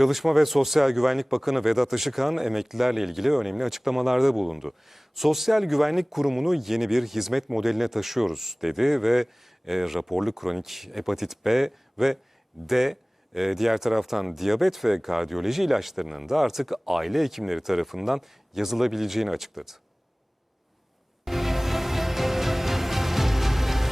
Çalışma ve Sosyal Güvenlik Bakanı Vedat Işıkhan emeklilerle ilgili önemli açıklamalarda bulundu. Sosyal Güvenlik Kurumu'nu yeni bir hizmet modeline taşıyoruz dedi ve e, raporlu kronik hepatit B ve D e, diğer taraftan diyabet ve kardiyoloji ilaçlarının da artık aile hekimleri tarafından yazılabileceğini açıkladı.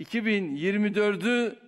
...2024'ü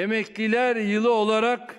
emekliler yılı olarak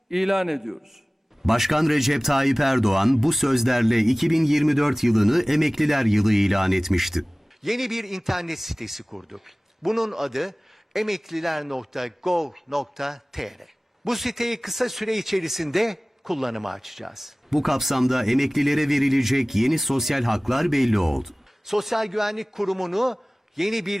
ilan ediyoruz. Başkan Recep Tayyip Erdoğan bu sözlerle 2024 yılını emekliler yılı ilan etmişti. Yeni bir internet sitesi kurduk. Bunun adı emekliler.gov.tr. Bu siteyi kısa süre içerisinde kullanıma açacağız. Bu kapsamda emeklilere verilecek yeni sosyal haklar belli oldu. Sosyal Güvenlik Kurumu'nu yeni bir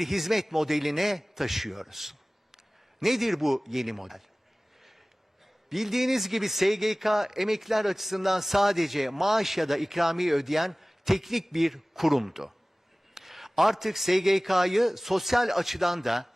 hizmet modeline taşıyoruz. Nedir bu yeni model? Bildiğiniz gibi SGK emekliler açısından sadece maaş ya da ikramiye ödeyen teknik bir kurumdu. Artık SGK'yı sosyal açıdan da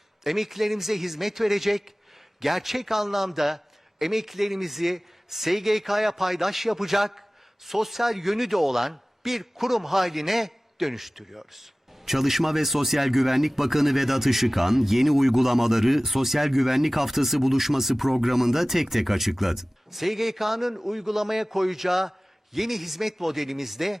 emeklilerimize hizmet verecek, gerçek anlamda emeklilerimizi SGK'ya paydaş yapacak, sosyal yönü de olan bir kurum haline dönüştürüyoruz. Çalışma ve Sosyal Güvenlik Bakanı Vedat Işıkhan yeni uygulamaları Sosyal Güvenlik Haftası buluşması programında tek tek açıkladı. SGK'nın uygulamaya koyacağı yeni hizmet modelimizde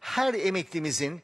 her emeklimizin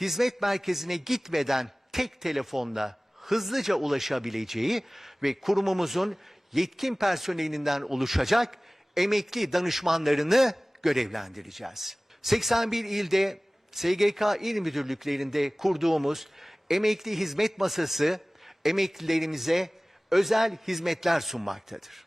hizmet merkezine gitmeden tek telefonla hızlıca ulaşabileceği ve kurumumuzun yetkin personelinden oluşacak emekli danışmanlarını görevlendireceğiz. 81 ilde SGK il müdürlüklerinde kurduğumuz emekli hizmet masası emeklilerimize özel hizmetler sunmaktadır.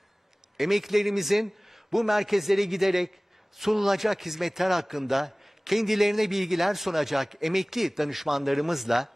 Emeklilerimizin bu merkezlere giderek sunulacak hizmetler hakkında kendilerine bilgiler sunacak emekli danışmanlarımızla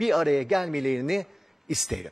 bir araya gelmelerini isterim.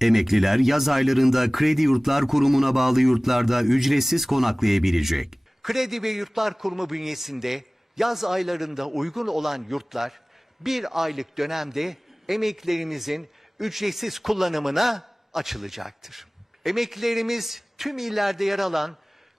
Emekliler yaz aylarında Kredi Yurtlar Kurumu'na bağlı yurtlarda ücretsiz konaklayabilecek. Kredi ve Yurtlar Kurumu bünyesinde yaz aylarında uygun olan yurtlar bir aylık dönemde emeklilerimizin ücretsiz kullanımına açılacaktır. Emeklilerimiz tüm illerde yer alan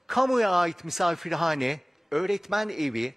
kamuya ait misafirhane, öğretmen evi,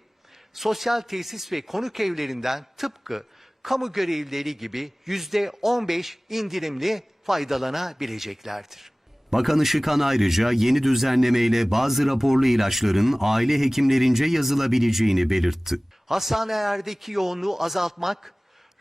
sosyal tesis ve konuk evlerinden tıpkı kamu görevlileri gibi yüzde 15 indirimli faydalanabileceklerdir. Bakan Işıkhan ayrıca yeni düzenlemeyle bazı raporlu ilaçların aile hekimlerince yazılabileceğini belirtti. Hastanelerdeki yoğunluğu azaltmak,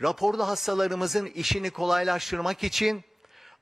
raporlu hastalarımızın işini kolaylaştırmak için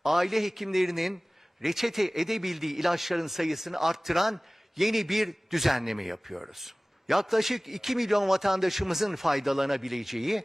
aile hekimlerinin reçete edebildiği ilaçların sayısını arttıran yeni bir düzenleme yapıyoruz. Yaklaşık 2 milyon vatandaşımızın faydalanabileceği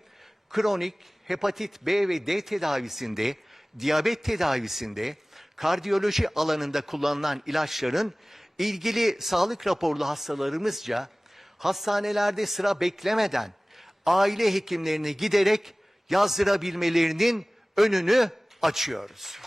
kronik hepatit B ve D tedavisinde, diyabet tedavisinde, kardiyoloji alanında kullanılan ilaçların ilgili sağlık raporlu hastalarımızca hastanelerde sıra beklemeden aile hekimlerine giderek yazdırabilmelerinin önünü açıyoruz.